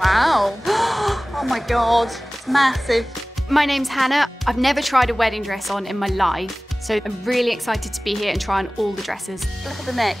Wow. Oh my God, it's massive. My name's Hannah. I've never tried a wedding dress on in my life, so I'm really excited to be here and try on all the dresses. Look at the neck.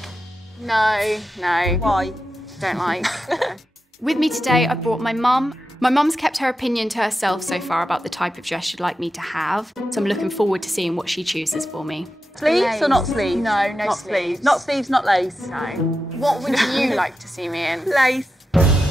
No, no. Why? Don't like. With me today, I've brought my mum. My mum's kept her opinion to herself so far about the type of dress she'd like me to have, so I'm looking forward to seeing what she chooses for me. Sleeves or not sleeves? No, no not sleeves. Not sleeves, not lace. No. What would you like to see me in? Lace.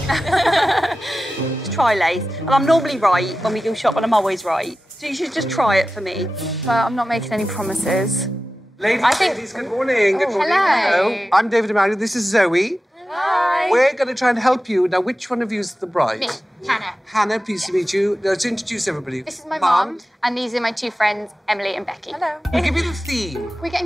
just try lace. And I'm normally right when we do shop, and I'm always right. So you should just try it for me. But I'm not making any promises. Ladies, I think- ladies, good morning. Good Oh, morning. hello. I'm David Emanuel. This is Zoe. Hi. We're going to try and help you. Now, which one of you is the bride? Me, Hannah. Hannah, pleased to meet you. Now, let's introduce everybody. This is my mum, and these are my two friends, Emily and Becky. Hello. Well, give me the theme. We're getting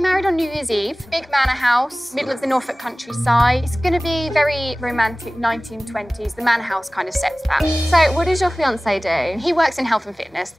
married on New Year's Eve. Big manor house, middle of the Norfolk countryside. It's going to be very romantic 1920s. The manor house kind of sets that. So, what does your fiance do? He works in health and fitness.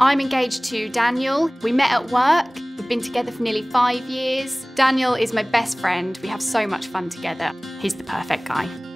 I'm engaged to Daniel. We met at work. We've been together for nearly five years. Daniel is my best friend. We have so much fun together. He's the perfect guy.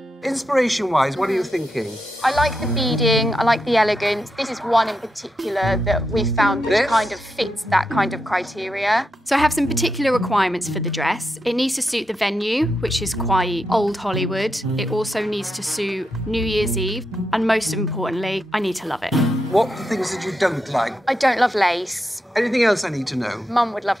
Inspiration-wise, what are you mm-hmm. thinking? I like the beading, I like the elegance. This is one in particular that we found which This? kind of fits that kind of criteria. So I have some particular requirements for the dress. It needs to suit the venue, which is quite old Hollywood. It also needs to suit New Year's Eve. And most importantly, I need to love it. What are the things that you don't like? I don't love lace. Anything else I need to know? Mum would love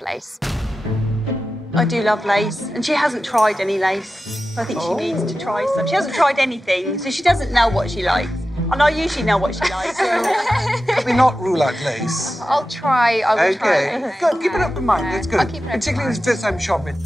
lace. I do love lace, and she hasn't tried any lace. I think Oh. she needs to try some. She hasn't tried anything, so she doesn't know what she likes. And I usually know what she likes. Let me not rule out lace. I'll try, I will Okay. try. Good. Keep an open mind. That's good. I'll keep an open Particularly mind. as first time shopping.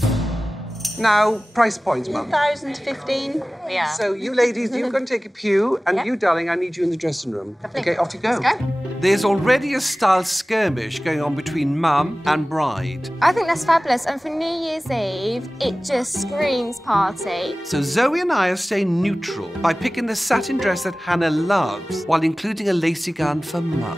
Now, price points, Mum. 2015. Yeah. So you ladies, you can take a pew, and you, darling, I need you in the dressing room. Okay, off you go. Let's go. There's already a style skirmish going on between mum and bride. I think that's fabulous. And for New Year's Eve, it just screams party. So Zoe and I are staying neutral by picking the satin dress that Hannah loves, while including a lacy gown for mum.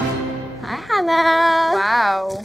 Hi, Hannah. Wow.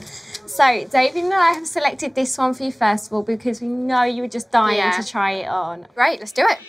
So, David and I have selected this one for you first of all because we know you were just dying Yeah. to try it on. Great, let's do it.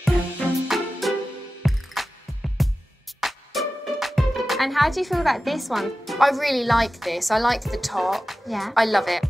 And how do you feel about this one? I really like this. I like the top. Yeah. I love it.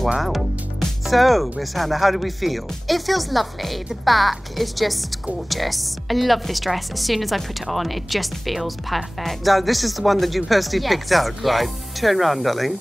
Wow. So, Miss Hannah, how do we feel? It feels lovely. The back is just gorgeous. I love this dress. As soon as I put it on, it just feels perfect. Now, this is the one that you personally Yes, picked out, right? Turn round, darling.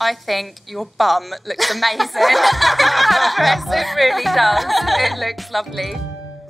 I think your bum looks amazing. that dress, it really does. It looks lovely.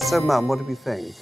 So, mum, what do we think?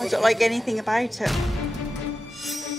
I don't like anything about it.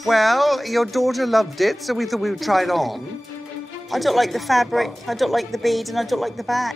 Well, your daughter loved it, so we thought we would try it on. I don't like the fabric, I don't like the beads, and I don't like the back.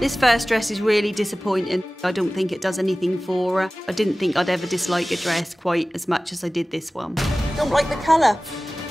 This first dress is really disappointing. I don't think it does anything for her. I didn't think I'd ever dislike a dress quite as much as I did this one. Don't like the colour.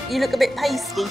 You look a bit pasty.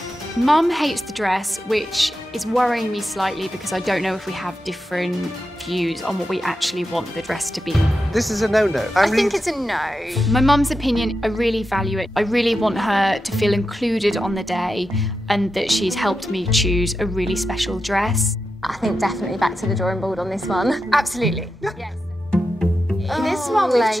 Mum hates the dress, which is worrying me slightly because I don't know if we have different views on what we actually want the dress to be. This is a no-no. I think it's a no. My mum's opinion, I really value it. I really want her to feel included on the day and that she's helped me choose a really special dress. I think definitely back to the drawing board on this one. Absolutely. Yes. this one we've lace.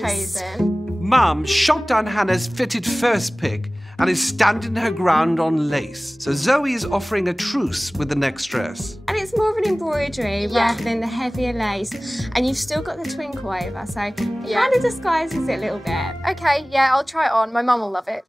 chosen. Mum shot down Hannah's fitted first pick and is standing her ground on lace. So Zoe is offering a truce with the next dress. And it's more of an embroidery rather than the heavier lace. And you've still got the twinkle over, so it Yeah. kind of disguises it a little bit. Okay, yeah, I'll try it on. My mum will love it.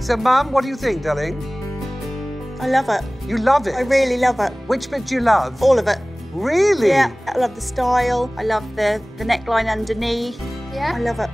So, Mum, what do you think, darling? I love it. You love it. I really love it. Which bit do you love? All of it. Really? Yeah, I love the style. I love the, the neckline underneath. Yeah. I love it.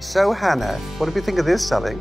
So, Hannah, what do we think of this, darling?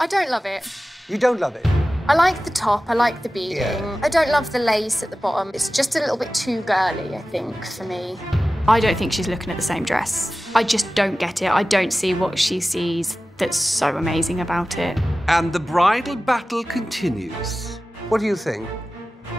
I don't love it. You don't love it. I like the top, I like the beading. Yeah. I don't love the lace at the bottom. It's just a little bit too girly, I think, for me. I don't think she's looking at the same dress. I just don't get it. I don't see what she sees that's so amazing about it. And the bridal battle continues. What do you think?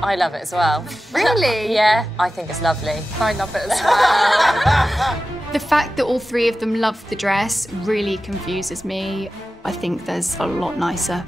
I love it as well. Really? Yeah, I think it's lovely. I love it as well. The fact that all three of them love the dress really confuses me. I think there's a lot nicer.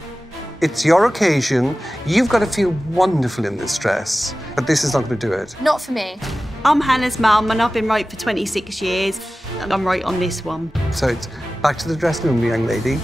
It's your occasion. You've got to feel wonderful in this dress, but this is not going to do it. Not for me. I'm Hannah's mum and I've been right for 26 years and I'm right on this one. So it's back to the dressing room, young lady.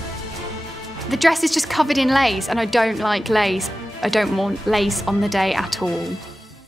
The dress is just covered in lace, and I don't like lace. I don't want lace on the day at all.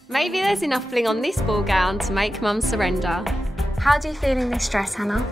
Maybe there's enough bling on this ball gown to make mum surrender. How do you feel in this dress, Hannah?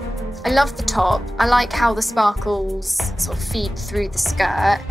I love the top. I like how the sparkles sort of feed through the skirt.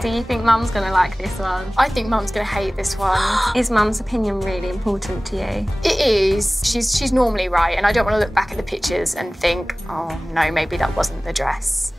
Do you think mum's going to like this one? I think mum's gonna hate this one. Is mum's opinion really important to you? it is. She's she's normally right, and I don't want to look back at the pictures and think, oh no, maybe that wasn't the dress.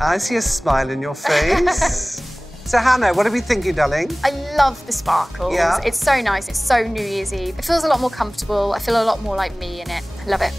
I see a smile in your face. so, Hannah, what are we thinking, darling? I love the sparkles. Yeah. It's so nice. It's so New Year's Eve. It feels a lot more comfortable. I feel a lot more like me in it. I love it.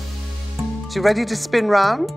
So you ready to spin round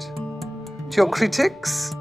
to your critics?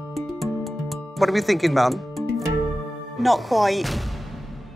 What are we thinking, Mum? Not quite.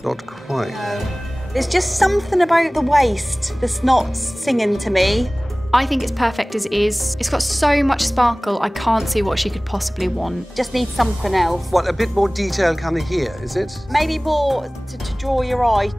Not quite. No. There's just something about the waist that's not singing to me. I think it's perfect as is. It's got so much sparkle. I can't see what she could possibly want. Just need something else. What, a bit more detail kind of here, is it? Maybe more to, to draw your eye.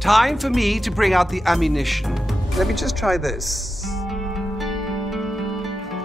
Time for me to bring out the ammunition. Let me just try this.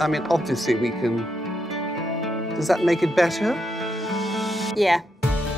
I mean, obviously we can... Does that make it better? Yeah,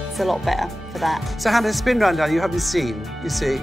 it's a lot better for that. So Hannah, spin round now. You haven't seen, you see.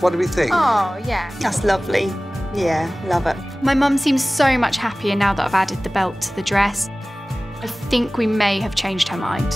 What do we think? Oh, yeah. That's lovely. Yeah, love it. My mum seems so much happier now that I've added the belt to the dress. I think we may have changed her mind.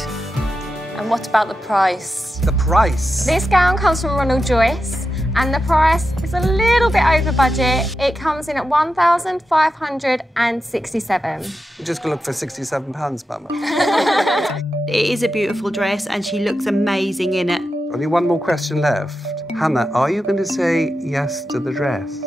And what about the price? The price. This gown comes from Ronald Joyce and the price is a little bit over budget. It comes in at 1,567. You're just going to look for £67, Mama. It is a beautiful dress and she looks amazing in it. Only one more question left. Hannah, are you going to say yes to the dress?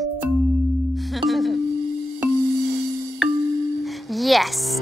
Yes.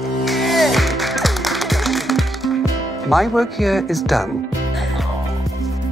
My work here is done.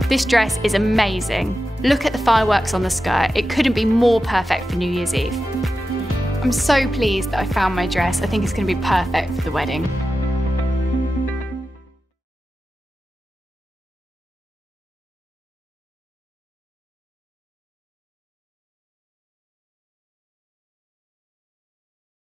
This dress is amazing. Look at the fireworks on the skirt. It couldn't be more perfect for New Year's Eve. I'm so pleased that I found my dress. I think it's going to be perfect for the wedding.